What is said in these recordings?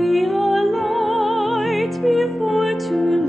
be a light before too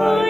sing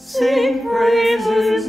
Sing praises